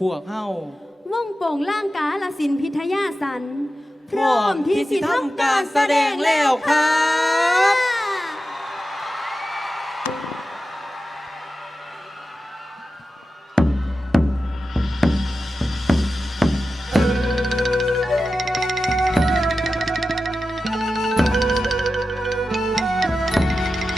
พวกเฮาว่องโป่งล่างกาลสินพิทยาสัน พร้อมที่สิทำการแสดงแล้วครับ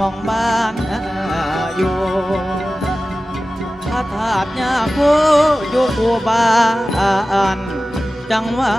มองบ้านอยู่พระธาตุยาโคอยู่คูบานจังหวา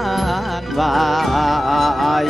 นวาย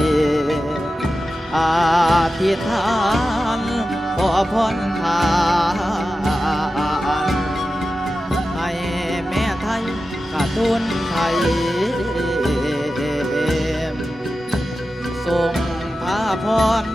อาธิษฐานขอพรทานให้แม่ไทยกาตุนไทยส่งพาพร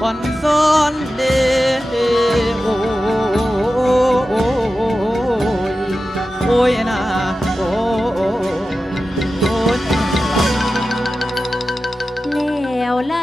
คอนซ้อนเดโอ้ยโอ้ยนะโอ้ยโอ้ยแล้วละ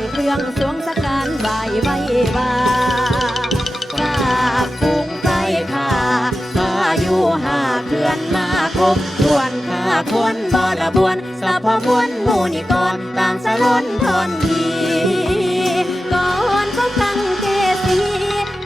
งเครื่องสวงสการไหวไว้บากราบปุงไฟค่ะข้าอยู่หาเคือนมาคบทวนข้าคนบอระบวนสัพพมวลมูนิกรต่างสะลนทนทีก่อนก็ตั้งเกสี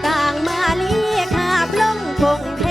ต่างมาลีขาบลงคงเพ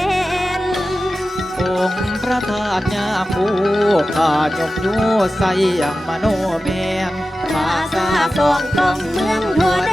นองค์พระธาตุยาคูข้ายกยูใส่ยังมโนเมน ราซาสองต้องเมืองทั่วแด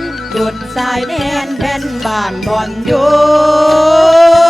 น จุดสายแดนแผ่นบ้านบอนอยู่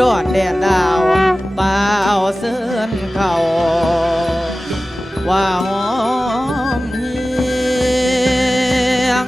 ดอนแดนดาวเป่าเสินเขาว่าหอมเฮียง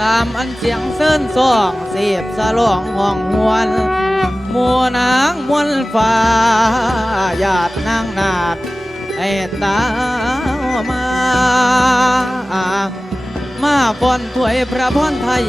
ตามอันเสียงเส้นสองเสียบสลองห้องหวนมัวนางมวนฟ้าหยาดนางนาดให้ตามา มาฟอนถวยพระพรไทย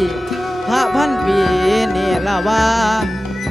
พระพันปี ละว่า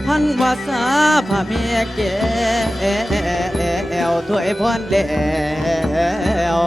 พันวาสาพระเมียแก้วถวยพรแล้ว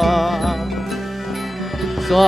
สว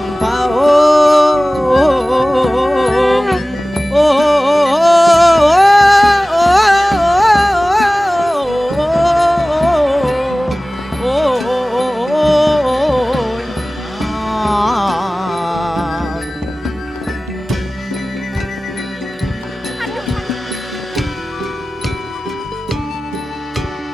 มพระโอ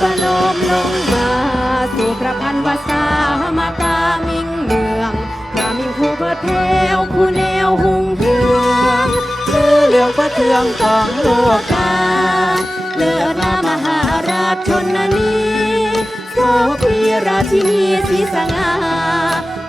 ประโลมลงมา สู่ประพันธ์ภาษามาตามิงเมืองพระมิงผู้เพิดเพวผู้แนวหุงเฮืองชื่อเรื่องพระเทืองของโลกาเลิศนามหาราชชนนีโสพีราชินีสีสง่า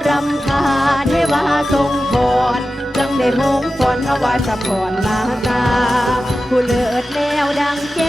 รำพาเทวาทรงพรจังได้หงฟอนถวายพระพรมาตาผู้เลิศแนวดังแก้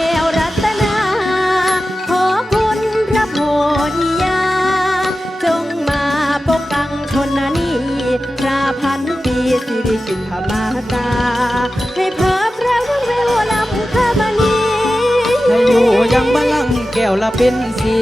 อยู่ยังบัลลังแก้วละเป็นสี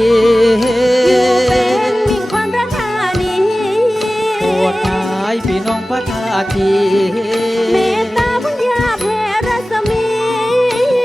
อยู่เป็นมิ่งความรักธานีปรดทายพี่น้องพระชาทีเมตตาพุญญาแผ่รัศมี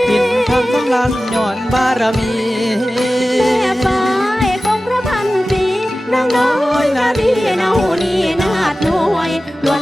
ปินทางสำลันย้อนบารมีแม่ฝ่ายของพระพันปีนางน้อยนารีเนานีนาดหน่วยล้วน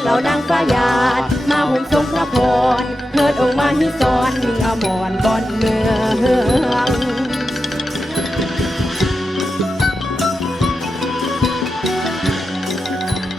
เหล่านางฟ้ายาดมาหุ่มทรงพระพรเทิดองค์มาหิสอนมิ่งอมรบอนเมือง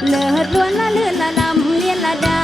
เลิศล้วนละเลื่อนละลำเลียนละดา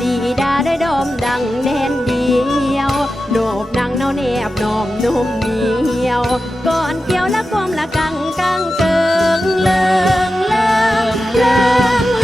ดีดาได้ดอมดังแดนเดียวโนบนางเนาแนบนอมนุ่มเหนียว ก่อนเกี่ยวละกลมละกังกังเกิงเลิงเลิงเลิงเลิง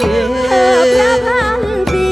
วนดิทีเออพระพันปี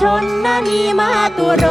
ชนนานีมาตุโร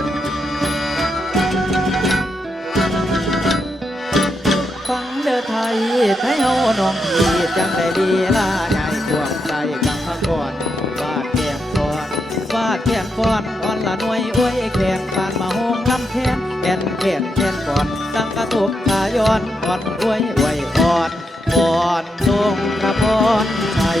ดีลาใหญ่พวงใจกังพะกอนฟาดแก้มกอนฟาดแก้มกอนอ่อนละหน่วยอวยแขนผ่านมาห้องลำแคนแอนแขนแขนก่อนตังกระตุกขาย้อนอ่อนอวยอวยอ่อนอ่อนทรงพระพรชัย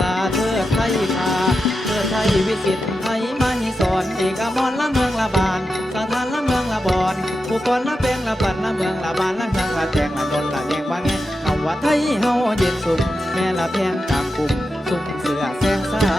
ลาเธอไทยคาเธอไทยวิสิตไทยมาหิสอนเอกอมรละเมืองละบานสถานละเมืองละบอนผู้คนละเป็นละปันละเมืองละบานละเมืองละแจงละนนละแยงว่าไง ว่าไทยเฮาเย็นสุขแม่ละแพงกางกุ่มสุ่มเสือแสงสา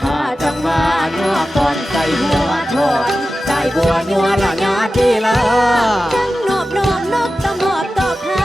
ข้าจังว่านัวก่อนใส่หัวทอนใส่บัวนัวละญาติละจังนอบนอบนบตะหมอบตอบหา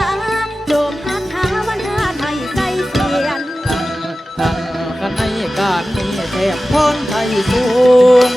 โดมหักหาวันหาไทยใส่เสียนทั้งกันในการมีแถบพ้นไทยสูง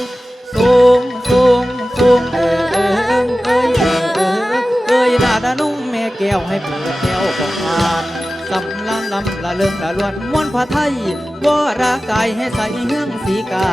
สูงสูงสูงเออเออเอ้ยเออเออเอ้ยดาดานุ่งแม่แก้วให้เปิด แก้วขอานสำลานลำละเลิงละล้วนม้วนผ้าไทยวรากายให้ใส่เฮืองสีกา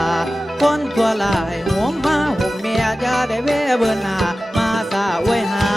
คนทั่วลายหัวมาห่มแม่อยาได้แวเบิ่นหน้ามาสาอวยหา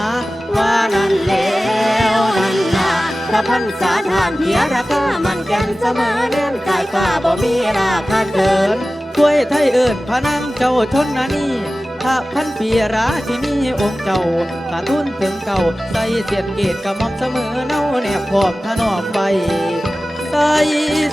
ว่านั่นแล้วนั่นนาพระพันษาทานเพียราคามันแก่นเสมอเดินกายฟ้าบ่มีราคาเกินถ้วยไทยเอิญพนางเจ้าชนนานีพ ระพันปีราที่มีองค์เจ้าตาทุนถึงเก่าใส่เสียนเกตกระมอมเสมอเน่าแนบพอบถนอมไปใส่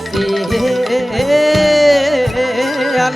เสียน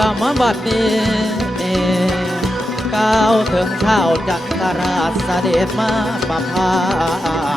ละมบัดนี้ก้าวถึงเท้าจักรราชเสด็จมาประพา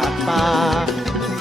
สป่า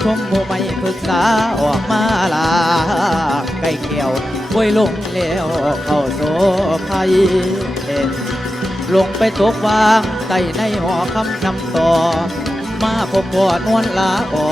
ชมหมู่ไม่ปรึกษาออกมาลาไก่เกี่ยวป่วยลงแล้วเข้าโซภัยเอ็นลงไปตกวางใต้ในหอคำนำต่อ มาพบกอดนวลลาอ่อ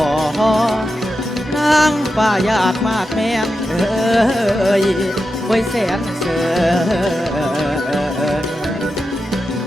นางป้ายาดมาดแม่นเอ้ย ว้แสนเสริญ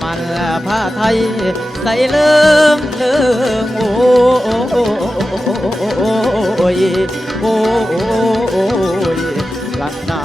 มันละผ้าไทยใส่เลื่มเลื่มโอ้โอ้โอ้โอ้ลันนา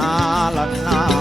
ลันนา